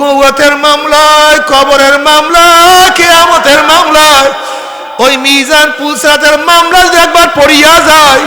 মৌয়াতের মামলায়, কবরের মামলায়, কেয়ামতের মামলায়, ওই মিজান পুলসাতের মামলা যদি একবার পড়িয়া যায়,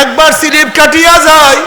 একবার স্লিপ কাটিয়া যায়,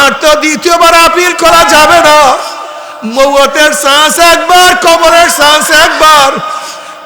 আর তো দ্বিতীয়বার আপিল করা যাবে না। মৌয়াতের শ্বাস একবার, কবরের শ্বাস একবার,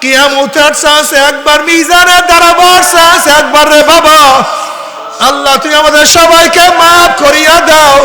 কিয়ামতের শ্বাস একবার, মিজানের দাঁড়াবার শ্বাস একবার রে বাবা। আল্লাহ তুই আমাদের সবাইকে মাফ করিয়া দাও।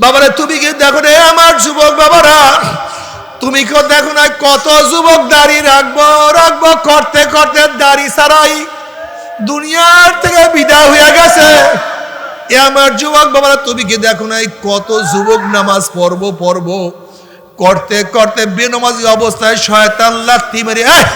বাবারে, তুমি কি দেখো রে আমার যুবক বাবারা? তুমি কেউ দেখো না কত যুবক দাড়ি রাখব রাখব, করতে করতে দাড়ি সারাই। দুনিয়ার থেকে বিদায় হয়ে গেছে। এ আমার যুবক বাবারা, তুমি কি দেখো না কত যুবক নামাজ পড়ব পড়ব? করতে করতে বেনমাজি অবস্থায় শয়তান লাত্তি মেরে আহ!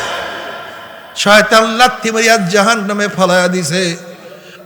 শয়তান লাত্তি মারিয়া জাহান নামে দিছে।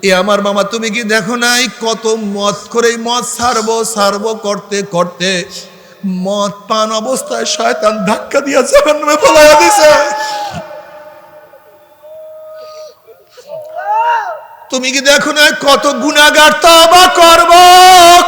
এ আমার মামা, তুমি কি দেখো নাই কত মদ করে মদ সারবো সারবো করতে করতে? মদ পান অবস্থায় শয়তান ধাক্কা দিয়া জাহান নামে ফলাইয়া দিছে। তুমি কি দেখো না কত গুণাগার তবা করব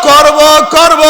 করব করব?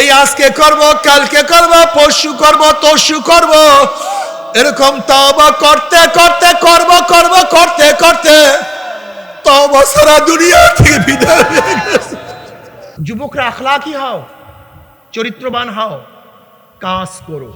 এই আজকে করব, কালকে করব, পরশু করব, তরশু করব। এরকম তবা করতে করতে, করব করব, করতে করতে। তবা সারা দুনিয়া থেকে বিদায় হয়ে গেছে। যুবকরা আখলাকি হও চরিত্রবান হও কাজ করো।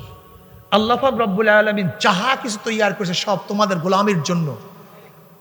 আল্লাহ রব্বুল আলমিন যাহা কিছু তৈয়ার করেছে সব তোমাদের গোলামের জন্য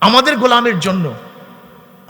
আমাদের গোলামের জন্য।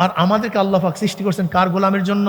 আর আমাদেরকে আল্লাহ পাক সৃষ্টি করছেন কার গোলামের জন্য?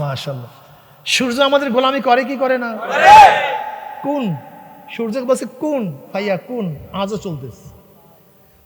মাশাল্লাহ সূর্য আমাদের গোলামি করে কি করে না? কোন? সূর্যকে বলছে কোন? ভাইয়া কোন? আজও চলতেছে।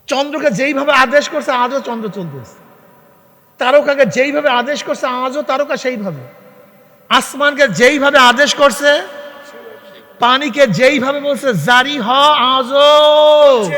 চন্দ্রকে যেইভাবে আদেশ করছে, আজও চন্দ্র চলতেছে। তারকাকে যেইভাবে আদেশ করছে, আজও তারকা সেইভাবে। আসমানকে যেইভাবে আদেশ করছে, পানিকে যেইভাবে বলছে, জারি হ, আজও।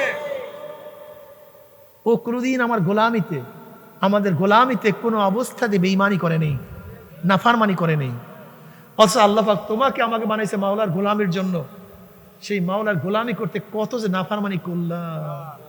ও কোনোদিন আমার গোলামিতে, আমাদের গোলামিতে কোনো অবস্থা অবস্থাতে বেইমানি করে নেই, নাফারমানি করে নেই। অথচ আল্লাহ পাক তোমাকে আমাকে বানাইছে মাওলার গোলামের জন্য। সেই মাওলার গোলামি করতে কত যে নাফারমানি করলাম।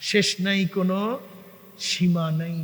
শেষ নাই কোনো সীমা নেই।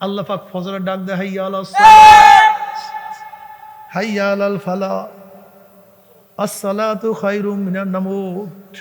আল্লাহ পাক ফজরের ডাক দেয়, হাইয়া আলা আলাল ফালা। আসসালাতু খায়রুম মিনান নামুত।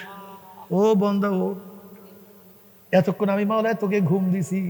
ও বন্দা ওঠ এতক্ষণ আমি মাওলায় তোকে ঘুম দিছি।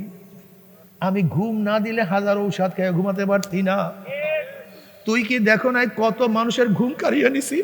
আমি ঘুম না দিলে হাজার ঔষধ খেয়ে ঘুমাতে পারতি না। তুই কি দেখো নাই কত মানুষের ঘুম কারিয়ে নিছি?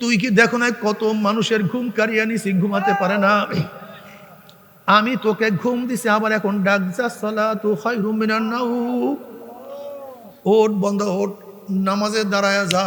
তুই কি দেখো না কত মানুষের ঘুম কারিয়ে নিছি, ঘুমাতে পারে না। আমি তোকে ঘুম দিছি, আবার এখন ডাক যা তু হয় রুমিনার নাও ওট বন্ধ ওট নামাজে দাঁড়ায় যা।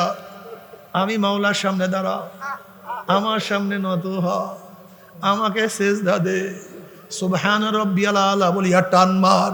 আমি মাওলার সামনে দাঁড়া, আমার সামনে নত হ, আমাকে শেষ দে। সুবহান রব্বিয়াল আলা বলিয়া টান মার।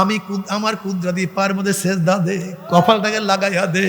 আমি আমার কুদরাতি পায়ের মধ্যে শেষ দে, কপালটাকে লাগাইয়া দে।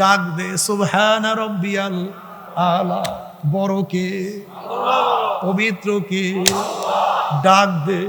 ডাক দে, সুবহান রব্বিয়াল আলা, বড় কে? পবিত্র কে? ডাক দে,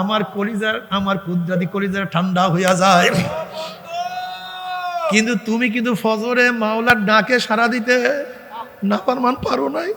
আমার কলিজার, আমার কুদরাতি কলিজার ঠান্ডা হইয়া যায়। কিন্তু তুমি কিন্তু ফজরে মাওলার ডাকে সারা দিতে না পারমান পারো নাই।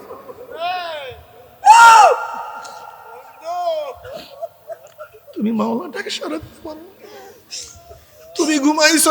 তুমি মাওলার ডাকে সারা দিতে পারো তুমি ঘুমাইছ?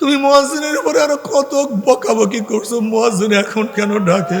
তুমি মহাজিনের উপরে আরও কত বকাবকি করছ? মহাজিন এখন কেন ডাকে?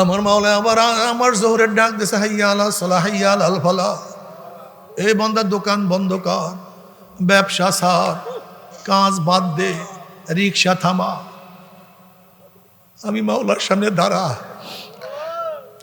আমার মাওলা আবার আমার জোহরের ডাক দিছে, হাইয়া আলা সালা, হাইয়া আল ফালা। এই বন্দার দোকান বন্ধ কর, ব্যবসা সার কাজ বাদ দে, রিক্সা থামা। আমি মাওলার সামনে দাঁড়া।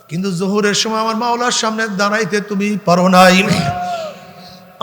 কিন্তু জোহরের সময় আমার মাওলার সামনে দাঁড়াইতে তুমি পারো নাই।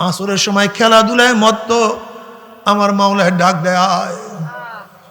আসরের সময় খেলাধুলায় মত্ত আমার মাওলায় ডাক দেয়, আয়।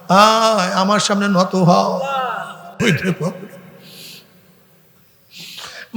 আয়, আমার সামনে নত না।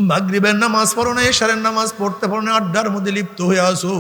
মাগরিবের নামাজ পড়ো না, এশারের নামাজ পড়তে পারো না, আড্ডার মধ্যে লিপ্ত হয়ে আসো।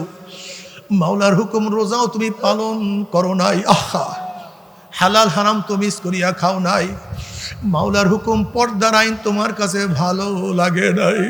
মাওলার হুকুম, রোজাও তুমি পালন করো নাই। আহা, হালাল হারাম তো মিস করিয়া খাও নাই। মাওলার হুকুম, পর্দার আইন তোমার কাছে ভালো লাগে নাই।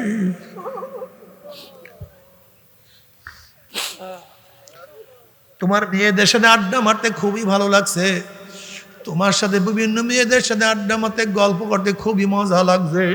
তোমার মেয়ে দেশে আড্ডা মারতে খুবই ভালো লাগছে। তোমার সাথে বিভিন্ন মেয়েদের সাথে আড্ডা মারতে, গল্প করতে খুবই মজা লাগছে।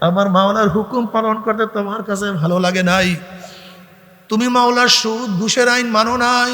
আমার মাওলার হুকুম পালন করতে তোমার কাছে ভালো লাগে নাই। তুমি মাওলার সুদ, ঘুষের আইন মানো নাই!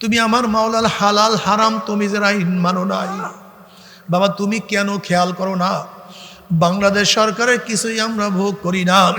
তুমি আমার মাওলার হালাল, হারাম তুমি যে আইন মানো নাই। বাবা, তুমি কেন খেয়াল করো না? বাংলাদেশ সরকারের কিছুই আমরা ভোগ করি না।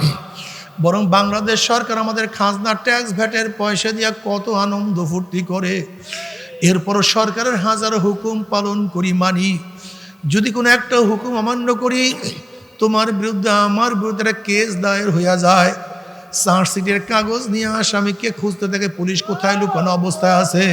বরং বাংলাদেশ সরকার আমাদের খাজনা ট্যাক্স ভ্যাটের পয়সা দিয়া কত আনন্দ ফুর্তি করে। এরপরও সরকারের হাজার হুকুম পালন করি মানি। যদি কোনো একটা হুকুম অমান্য করি, তোমার বিরুদ্ধে আমার বিরুদ্ধে একটা কেস দায়ের হইয়া যায়। চার্জশিটের কাগজ নিয়ে আসামিকে খুঁজতে থাকে পুলিশ কোথায় লুকানো অবস্থায় আছে।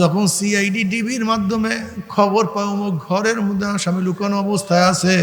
যখন সিআইডি টিভির মাধ্যমে খবর অমুক ঘরের মধ্যে আসামি লুকানো অবস্থায় আছে,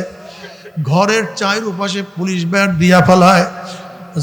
ঘরের চায়ের উপাশে পুলিশ ব্যাট দিয়া ফেলায়।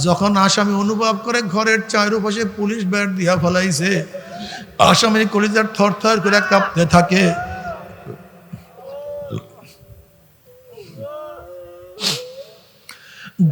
যখন আসামি অনুভব করে ঘরের চায়ের উপাশে পুলিশ ব্যাট দিয়া ফেলাইছে আসামির কলিজার থর থর করে কাঁপতে থাকে।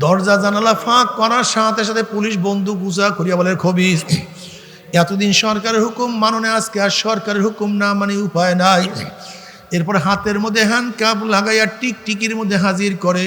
দরজা জানালা ফাঁক করার সাথে সাথে পুলিশ বন্ধু উঁচা করিয়া বলে, খবিস, এতদিন সরকারের হুকুম মাননে আজকে আর সরকারের হুকুম না মানে উপায় নাই। এরপর হাতের মধ্যে হ্যান্ড কাপ লাগাইয়া টিকটিকির মধ্যে হাজির করে।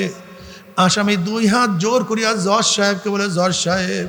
আসামি দুই হাত জোর করিয়া জজ সাহেবকে বলে, জজ সাহেব,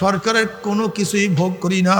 সরকারের কোনো কিছুই ভোগ করি না।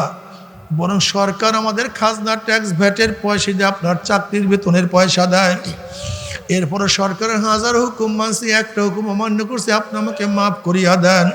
বরং সরকার আমাদের খাজনা ট্যাক্স ভ্যাটের পয়সা দিয়ে আপনার চাকরির বেতনের পয়সা দেয়। এরপরে সরকারের হাজার হুকুম মানছি, একটা হুকুম অমান্য করছে, আপনি আমাকে মাফ করিয়া দেন।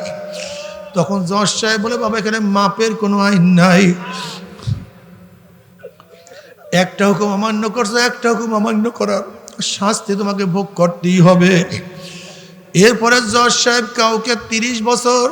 তখন জজ সাহেব বলে, বাবা, এখানে মাপের কোনো আইন নাই। একটা হুকুম অমান্য করছে, একটা হুকুম অমান্য করার শাস্তি তোমাকে ভোগ করতেই হবে। এরপরে জজ সাহেব কাউকে তিরিশ বছর,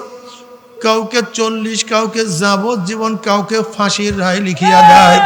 কাউকে চল্লিশ, কাউকে যাবজ্জীবন কাউকে ফাঁসির রায় লিখিয়া দেয়।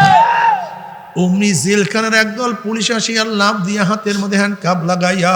অমনি জেলখানার একদল পুলিশ আসিয়া লাভ দিয়া হাতের মধ্যে হ্যান্ড কাপ লাগাইয়া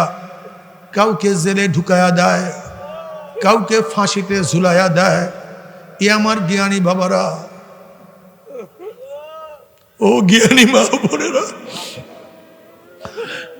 কাউকে জেলে ঢুকাইয়া দেয়, কাউকে ফাঁসিতে ঝুলাইয়া দেয়। এ আমার জ্ঞানী বাবারা, ও জ্ঞানী মা বোনেরা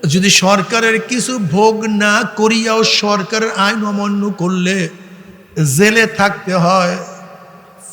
যদি সরকারের কিছু ভোগ না করিয়াও সরকারের আইন অমান্য করলে জেলে থাকতে হয়,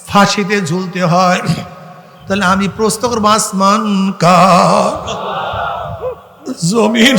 ফাঁসিতে ঝুলতে হয়, তাহলে আমি প্রশ্ন করব, আসমান জমিন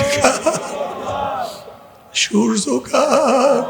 সূর্য কার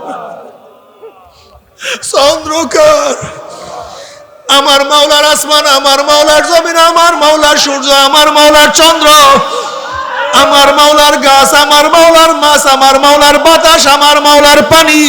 চন্দ্র কার আমার মাওলার আসমান, আমার মাওলার জমিন, আমার মাওলার সূর্য, আমার মাওলার চন্দ্র। আমার মাওলার গাছ আমার মাওলার মাছ আমার মাওলার বাতাস আমার মাওলার পানি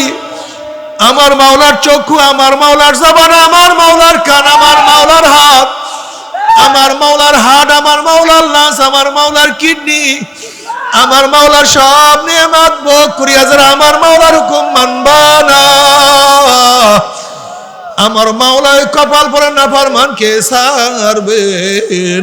আমার মাওলার চক্ষু আমার মাওলার জবান আমার মাওলার কান আমার মাওলার হাত আমার মাওলার হাট আমার মাওলার লাশ আমার মাওলার কিডনি আমার মাওলার সব নিয়ামত ভোগ করিয়া যারা আমার মাওলার হুকুম মানবা না আমার মাওলায় কপাল পরে না ফরমান কে সারবে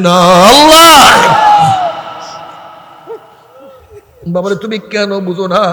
না আল্লাহ বাবারে, তুমি কেন বুঝো না?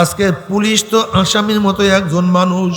আজকে পুলিশ তো আসামির মতো একজন মানুষ।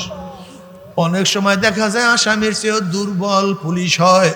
অনেক সময় দেখা যায় আসামির চেয়েও দুর্বল পুলিশ হয়।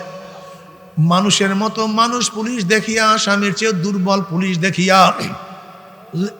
মানুষের মতো মানুষ পুলিশ দেখিয়া, আসামির চেয়েও দুর্বল পুলিশ দেখিয়া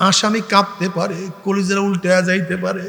আসামি কাঁপতে পারে, কলিজের উল্টে যাইতে পারে।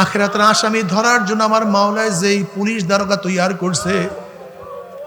আখরাতের আসামি ধরার জন্য আমার মাওলায় যেই পুলিশ দারোগা তৈয়ার করছে,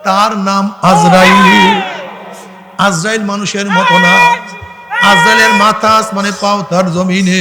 তার নাম আজরাইল। আজরাইল মানুষের মতো না। আজরাইলের মাথা মানে পাও তার জমিনে।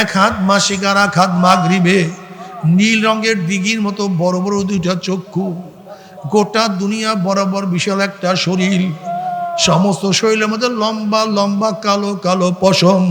এক হাত মাসিক আর এক হাত মাগরিবে নীল রঙের দিঘির মতো বড় বড় দুইটা চক্ষু। গোটা দুনিয়া বরাবর বিশাল একটা শরীর। সমস্ত শরীরের মধ্যে লম্বা লম্বা, কালো কালো পশম।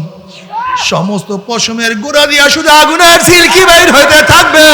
সমস্ত পশমের গোড়া দিয়া শুধু আগুনের ঝিলকি বাইর হইতে থাকবে?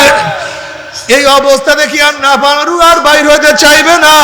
এই অবস্থা দেখি আর না পারু আর বাইর হইতে চাইবে না।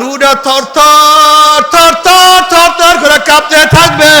রুডা থর থর থর থর থর করে কাঁপতে থাকবে।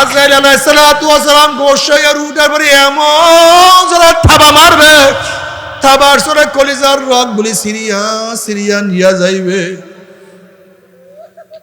আজরাইল পরে এমন জোরে থাবা মারবে। থাবার সরে কলিজার রক বলি সিরিয়া সিরিয়া নিয়া যাইবে।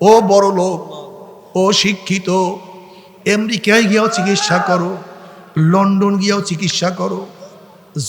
ও বড় লোক, ও শিক্ষিত আমেরিকায় গিয়েও চিকিৎসা করো, লন্ডন গিয়েও চিকিৎসা করো।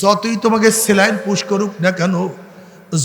যতই তোমাকে সেলাইন পুশ করুক না কেন,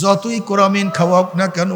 যতই কোরামিন খাওয়াক না কেন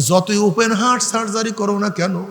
যতই ওপেন হার্ট সার্জারি করো না কেন,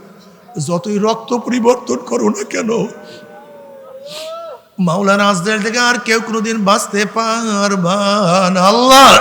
যতই রক্ত পরিবর্তন করো না কেন, মাওলানা আজদের থেকে আর কেউ কোনোদিন বাঁচতে পারবা না। আল্লাহ!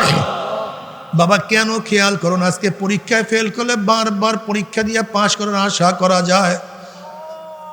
বাবা, কেন খেয়াল করুন আজকে পরীক্ষায় ফেল করলে বারবার পরীক্ষা দিয়ে পাশ করার আশা করা যায়।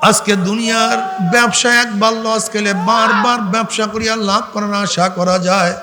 আজকে দুনিয়ার ব্যবসা একবার লস খেলে বারবার ব্যবসা করিয়া লাভ করার আশা করা যায়।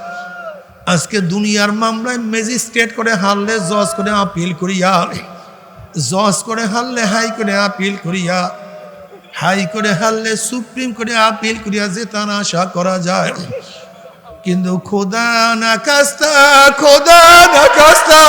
আজকে দুনিয়ার মামলায় ম্যাজিস্ট্রেট করে হারলে জজ করে আপিল করিয়া জজ করে হারলে হাই করে আপিল করিয়া। হাই করে হারলে সুপ্রিম করে আপিল করিয়া যে তার আশা করা যায়। কিন্তু খোদা না কাস্তা খোদা না কাস্তা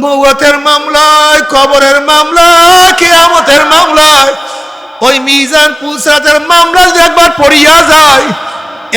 মৌয়াতের মামলায়, কবরের মামলায়, কেয়ামতের মামলায়, ওই মিজান পুলসাতের মামলা যদি একবার পড়িয়া যায়,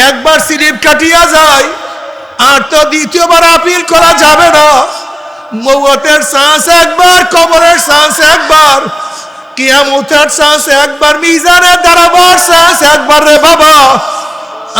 একবার স্লিপ কাটিয়া যায় আর তো দ্বিতীয়বার আপিল করা যাবে না। মৌয়াতের শ্বাস একবার, কবরের শ্বাস একবার, কিয়ামতের শ্বাস একবার, মিজানের দাঁড়াবার শ্বাস একবার রে বাবা।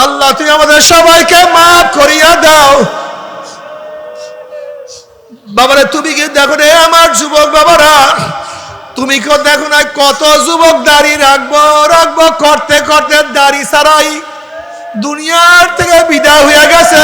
আল্লাহ, তুমি আমাদের সবাইকে মাফ করিয়া দাও। বাবারে, তুমি কি দেখো রে আমার যুবক বাবারা? তুমি কি দেখো না কত যুবক দাড়ি রাখব রাখব, করতে করতে দাড়ি সারাই দুনিয়ার থেকে বিদায় হয়ে গেছে?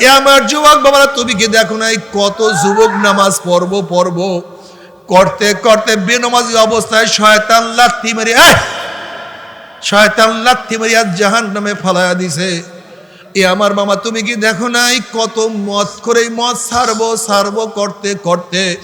এ আমার যুবক বাবারা, তুমি কি দেখো না কত যুবক নামাজ পড়ব পড়ব? করতে করতে বেনমাজি অবস্থায় শয়তান লাথি মেরে আহ! শয়তান লাথি মারিয়া জাহান নামে ফালাইয়া দিছে। এ আমার মামা, তুমি কি দেখো নাই কত মদ করে মদ সারবো সারবো, করতে করতে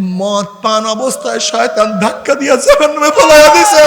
মদ পান অবস্থায় শয়তান ধাক্কা দিয়া জাহান নামে ফালাইয়া দিছে।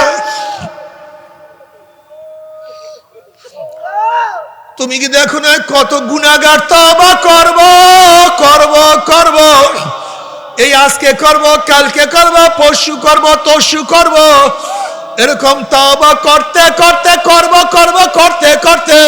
তুমি কি দেখো না কত গুণাগার তবা করব? করব করব। এই আজকে করব, কালকে করব, পরশু করব, তরশু করব। এরকম তবা করতে করতে, করব করব, করতে করতে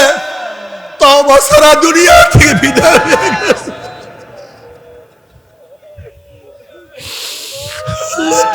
তবা সারা দুনিয়া থেকে বিদায় হয়ে গেছে।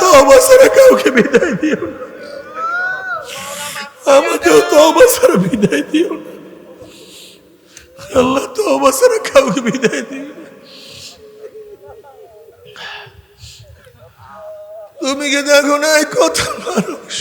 তবা সারা কাউকে বিদায় দিও আমাকেও তবা সারা বিদায় দিও না। আল্লাহ তবা সারা কাউকে বিদায় না তুমি কি দেখো না কত মানুষ?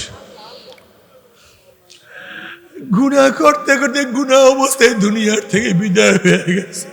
গুণা করতে করতে গুণা অবস্থায় দুনিয়ার থেকে বিদায় হয়ে গেছে।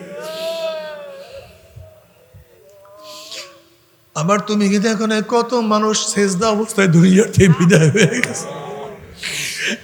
আবার তুমি কি দেখো না কত মানুষ শেষদা অবস্থায় দুনিয়ার থেকে বিদায় হয়ে গেছে?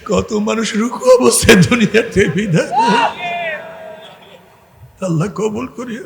কত মানুষ রুকু অবস্থায় দুনিয়ার থেকে বিদায়। আল্লাহ কবুল করিয়া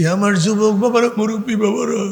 এ আমার যুবক বাবারা, মুরব্বী বাবারা,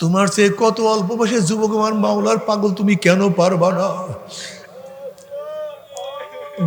তোমার সে কত অল্প বয়সে যুবক আমার মাওলার পাগল তুমি কেন পারবা না?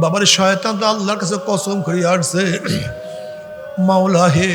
বাবার, শয়তান তো আল্লাহর কাছে কসম করে আসছে। মাওলা হে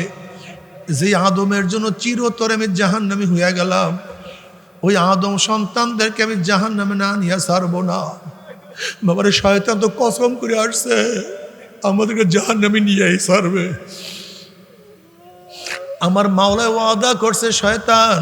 যে আদমের জন্য চিরতরে আমি জাহান নামে হইয়া গেলাম ওই আদম সন্তানদেরকে আমি জাহান নামে না নিয়ে সারবো না। বাবারে, শয়তান তো কসম করে আসছে, আমাদেরকে জাহান নামে নিয়ে সারবে আমার মাওলায় ওয়াদা করছে, শয়তান,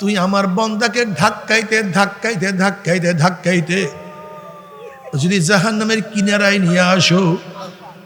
তুই আমার বন্দাকে ধাক্কাইতে ধাক্কাইতে ধাক্কাইতে ধাক্কাইতে, যদি জাহান নামের কিনারায় নিয়ে আসো,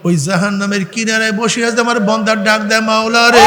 ওই জাহান নামের কিনারায় বসে আছে আমার বন্দার ডাক দেয় মাওলা রে।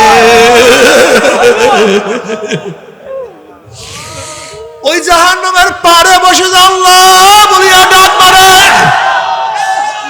ওই জাহান নামের পাড়ে বসে আল্লাহ বলিয়া ডাক মারে।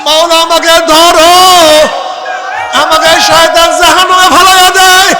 মাওলা আমাকে ধরো। আমাকে শয়তান জাহান নামে ভালো দেয়।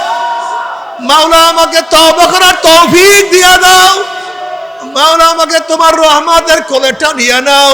মাওলা আমাকে তবা করার তৌফিক দিয়া দাও। মাওলা আমাকে তোমার রহমাতের কোলেটা নিয়ে নাও।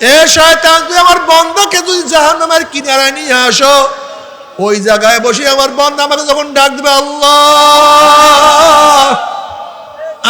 এ শয়তান তুই আমার বন্ধকে তুই জাহান্নামের কিনারায় নিয়ে আসো, ওই জায়গায় বসে আমার বন্ধ আমাকে যখন ডাক দেবে, আল্লাহ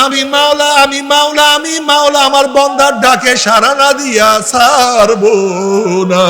আমি মাওলা আমি মাওলা আমি মাওলা, আমার বন্দার ডাকে সারা না দিয়া সারবো না।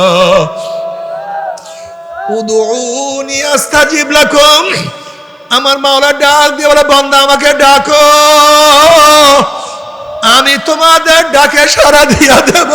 উদুনি আস্তাজিব লাকুম। আমার মাওলা ডাক দিয়ে বলে বন্ধা আমাকে ডাকো। আমি তোমাদের ডাকে সারা দিয়া দেব।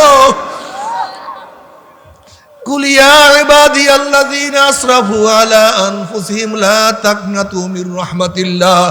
কুলিয়া ইবাদি আল্লাযীনা আসরাফু আলা আনফুসিহিম লা তাকনাতু মির রাহমাতিল্লাহ।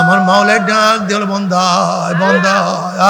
আমার মাওলায় ডাক দেওয়াল বন্ধ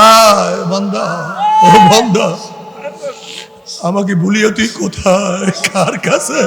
আয়, বন্দা ও বন্দা, আমাকে ভুলিও তুই কোথায়? কার কাছে?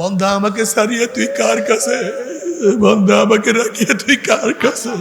বন্ধা আমাকে সারিয়ে তুই কার কাছে? বন্ধা আমাকে রাখিয়ে তুই কার কাছে?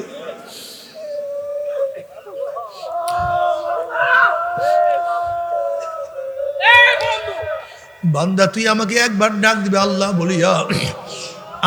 বান্দা, তুই আমাকে একবার ডাক দিবে, আল্লাহ বলিয়া,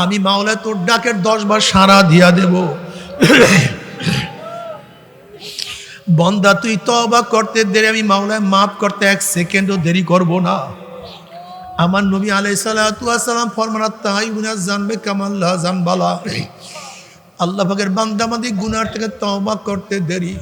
আমি মাওলা তোর ডাকের দশ বার সারা দিয়া দেব। বন্দা, তুই তবা করতে দেরি, আমি মাওলায় মাফ করতে এক সেকেন্ডও দেরি করব না। আমার নবী আলাই সালাম ফরমানা তাই গুনা জানবে কামাল্লাহ জানবালা আল্লাহ পাকের বান্দামাদি গুনার থেকে তবা করতে দেরি।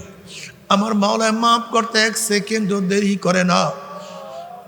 আমার মাওলায় মাফ করতে এক সেকেন্ডও দেরি করে না।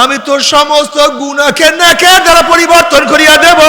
আমি তোর সমস্ত গুণাকে নাকে দ্বারা পরিবর্তন করিয়া দেব।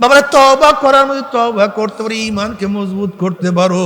বাবা তবা করার মধ্যে তবা করতে পারো ইমানকে মজবুত করতে পারো।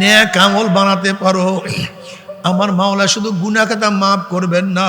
ন্যাক আমল বানাতে পারো। আমার মাওলা শুধু গুনা খাতা মাফ করবেন না,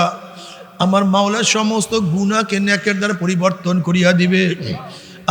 আমার মাওলা সমস্ত গুনাকে ন্যাকের দ্বারা পরিবর্তন করিয়া দিবে।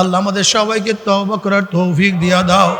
আল্লাহ আমাদের সবাইকে তবা করার তৌফিক দিয়া দাও।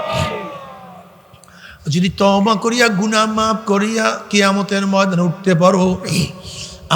যদি তবা করিয়া, গুনাহ মাফ করিয়া কিয়ামতের ময়দানে উঠতে পারো,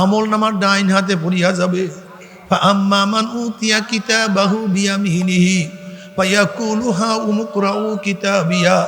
আমল নামার ডাইন হাতে পড়িয়া যাবে। আম্মা মান উতিয়া কিতাবাহু বিয়ামিনিহি ফায়াকুলু হা উমুকরাউ কিতাবিয়া,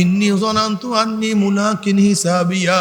ইন্নী যানানতু আন্নী মুলাকিন হিসাবিয়া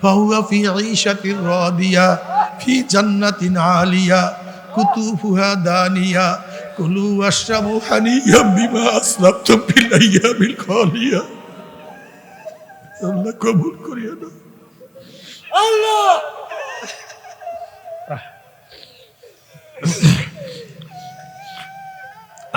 ফাহুয়া ফি ঈশাতির রাদিয়া, ফি জান্নাতিন আলিয়া কুতুফুহা দানিয়া, কুলু ওয়াশরাবু হানিয়াম বিমা আসলাফতুম ফিল আইয়ামিল খালিয়া। আল্লাহ কবুল করিয়া না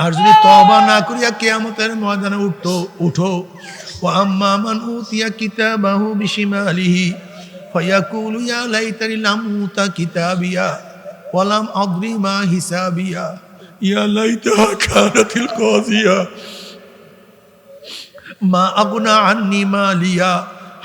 আর যদি তবা না করিয়া কেয়ামতের ময়দানে উঠতো উঠো ও আম্মা মান উতিয়া কিতাবাহু বিশিমালিহি ফায়াকুলু ইয়া লাইতানি লাম উতা কিতাবিয়া ওয়ালাম আদরি মা হিসাবিয়া ইয়া লাইতাহা কানাতিল কাজিয়া। মা আগুনা আন্নি মালিয়া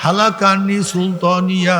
হালাকান্নি সুলতানিয়া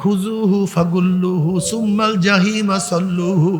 খুজুহু ফাগুল্লুহু, সুম্মাল জাহিমা সল্লুহু।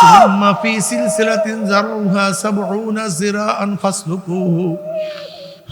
সুম্মা ফি সিলসিলাতিন জারুহা সাবউনা জিরাআন ফাসলুকুহু।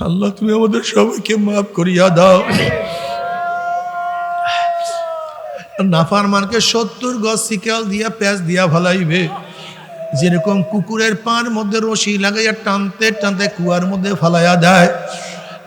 আল্লাহ, তুমি আমাদের সবাইকে মাফ করিয়া দাও। নাফারমানকে সত্তর গজ শিকাল দিয়া প্যাঁচ দিয়া ফালাইবে যেরকম কুকুরের পার মধ্যে রশি লাগাইয়া টানতে টানতে কুয়ার মধ্যে ফালাইয়া দেয়,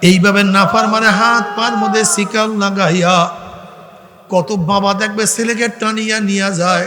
এইভাবে নাফার মানে হাত পার মধ্যে শিকাল লাগাইয়া কত বাবা দেখবে ছেলেকে টানিয়া নিয়ে যায়,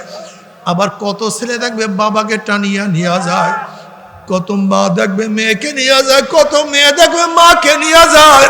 আবার কত ছেলে দেখবে বাবাকে টানিয়া নিয়ে যায়, কত মা দেখবে মেয়েকে নিয়ে যায়, কত মেয়ে দেখবে মাকে নিয়ে যায়,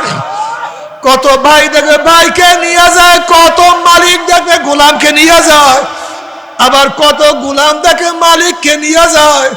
কত ভাই দেখবে ভাইকে নিয়ে যায়, কত মালিক দেখবে গোলামকে নিয়ে যায়। আবার কত গুলাম দেখে মালিককে নিয়ে যায়,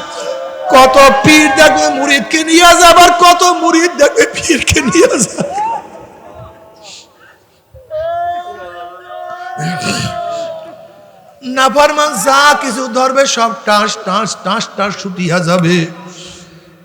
কত পীর দেখবে মুরিদকে নিয়ে যায়, আবার কত মুরিদ দেখবে পীরকে নিয়ে যায়। নাফারমান যা কিছু ধরবে সব টাস টাস টাস টাস ছুটিয়া যাবে।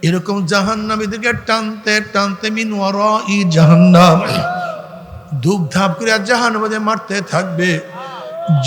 এরকম জাহান্নামীদেরকে টানতে টানতে মিন ই জাহান্নাম। ধূপ ধাপ করে জাহান্নামে মারতে থাকবে।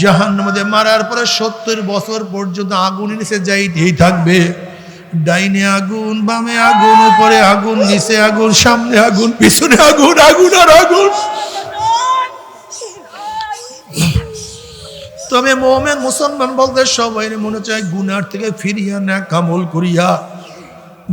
জাহান্নামে মারার পরে সত্তর বছর পর্যন্ত আগুন নিচে যাইতেই থাকবে। ডাইনে আগুন, বামে আগুন, উপরে আগুন, নিচে আগুন, সামনে আগুন, পিছনে আগুন আগুন আর আগুন। তবে মোহামেন মুসলমান বলতে সবাই মনে চায় গুনার থেকে ফিরিয়া না কামল করিয়া।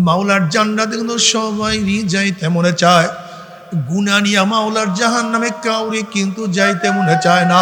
মাওলার জান্নাতে কিন্তু সবাই যাইতে মনে চায়। গুনা নিয়া মাওলার জাহান নামে কাউরে কিন্তু যাইতে মনে চায় না।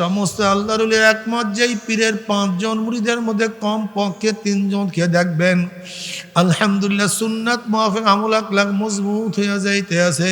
সমস্ত আল্লাহরুলের একমত যেই পীরের পাঁচজন মুড়িদের মধ্যে কম পক্ষে তিনজনকে দেখবেন। আলহামদুলিল্লাহ সুন্নাত মাহফিক আমল আকলাক মজবুত হয়ে যাইতে আছে।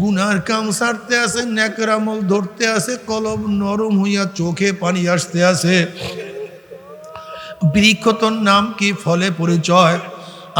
গুনার কাম সারতে আছে ন্যাকের আমল ধরতে আছে, কলম নরম হইয়া চোখে পানি আসতে আছে। বৃক্ষতর নাম কি ফলে পরিচয়?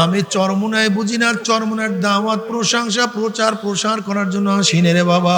আমি চরমুনায় বুঝি না চরমুনার দাওয়াত, প্রশংসা প্রচার প্রসার করার জন্য আসিনে রে বাবা।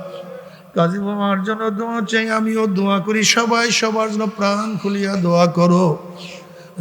কাজী বাবার জন্য দোয়া চাই, আমিও দোয়া করি। সবাই সবার জন্য প্রাণ খুলিয়া দোয়া করো।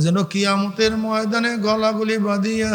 যেন কিয়ামতের ময়দানে গলাগুলি বাঁধিয়া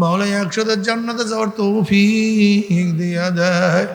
মাওলাই একসাথে জান্নাতে যাওয়ার তৌফিক দিয়া দেয়।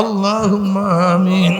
আল্লাহ আমিন।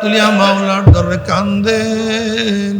তুলিয়া মাওলার দরে কান্দেন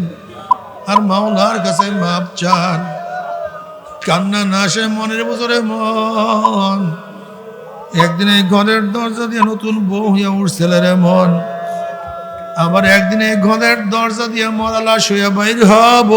আর মাওলার কাছে মাপ চান। কান্না না আসে মনের ভিতরে মন। একদিন ঘরের দরজা দিয়ে নতুন বউ হইয়া উঠছিল রে মন। আবার একদিন ঘরের দরজা দিয়ে মরালা শুয়ে বাইর হব।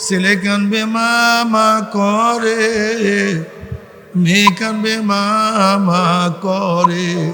ছেলে কানবে, মামা করে। মেয়ে কানবে, মামা করে।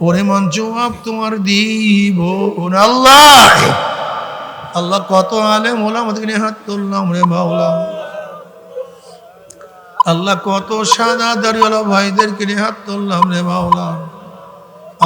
ওরে মন, জবাব তোমার দিব আল্লাহ! আল্লাহ কত আলে মোলা আমাদেরকে হাত তুললাম রে মাওলা আল্লাহ কত সাদা দাঁড়িয়ে ভাইদেরকে হাত তুললাম রে মাওলা।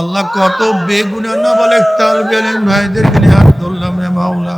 আল্লাহ কত বেগুনা না বলে তাল গেলেন ভাইদেরকে নিয়ে হাত তুললাম রে মাওলা।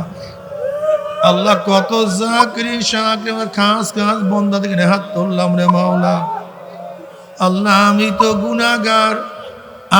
আল্লাহ কত জাকরি শাকরি খাস খাস থেকে হাত তুললাম রে মাওলা। আল্লাহ আমি তো গুনাগার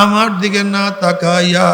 আমার দিকে না তাকাইয়া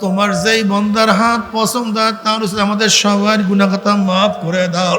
তোমার যেই বন্দার হাত পছন্দ তার আমাদের সবার গুণাগাতা মাফ করে দাও।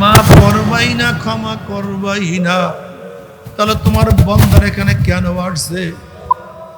মাফ করবাই না, ক্ষমা করবাই না। তাহলে তোমার বন্দার এখানে কেন আসছে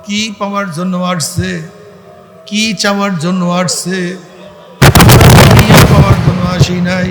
কি পাওয়ার জন্য আসছে কি চাওয়ার জন্য আসছে দুনিয়া পাওয়ার জন্য আসি নাই,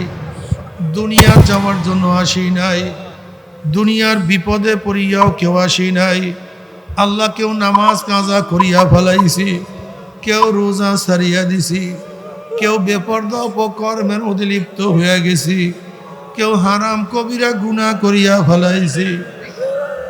দুনিয়া যাওয়ার জন্য আসি নাই, দুনিয়ার বিপদে পড়িয়াও কেউ আসি নাই। আল্লাহ কেউ নামাজ কাজা করিয়া ফেলাইছি, কেউ রোজা সারিয়া দিছি, কেউ বেপর্দা অপকর্মের মধ্যে লিপ্ত হয়ে গেছি। কেউ হারাম কবিরা গুনাহ করিয়া ফেলাইছি।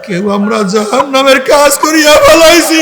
কেউ আমরা জাহান নামের কাজ করিয়া ফেলাইছি।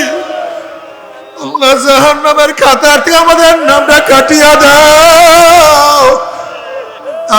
আল্লাহ জাহান নামের থেকে আমাদের নামটা কাটিয়া দাও।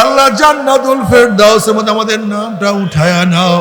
আল্লাহ জান্নাতুল ফেরদাউসের মধ্যে আমাদের নামটা উঠায়া নাও।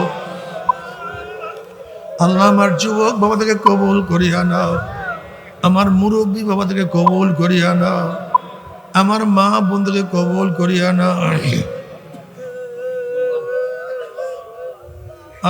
আল্লাহ আমার যুবক বাবা থেকে কবুল করিয়া নাও। আমার মুরব্বী বাবা থেকে কবুল করিয়া নাও। আমার মা বন্ধুকে কবুল করিয়া নাও।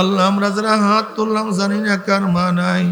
আল্লাহ, আমরা যারা হাত তুললাম জানি না কার মা নাই,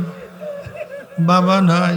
বাবা নাই,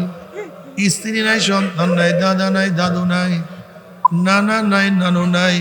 স্ত্রী নাই, সন্তান নাই, দাদা নাই, দাদু নাই, নানা নাই, নানু নাই।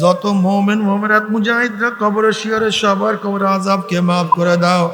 যত মোমেন মোমেরাত মুজাহিদরা কবরে শিয়রে সবার কবর আজাবকে মাফ করে দাও।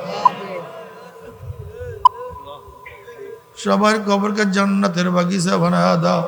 সবার কবরকে জান্নাতের বাগিচা বানা দাও।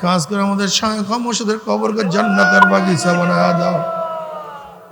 খাস করে আমাদের খামোশদের কবরকে জান্নাতের বাগিচা বানা দাও।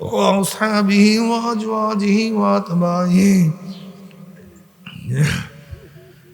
وأصحابه وأزواجه وأتباعه.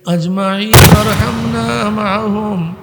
أجمعين فارحمنا معهم.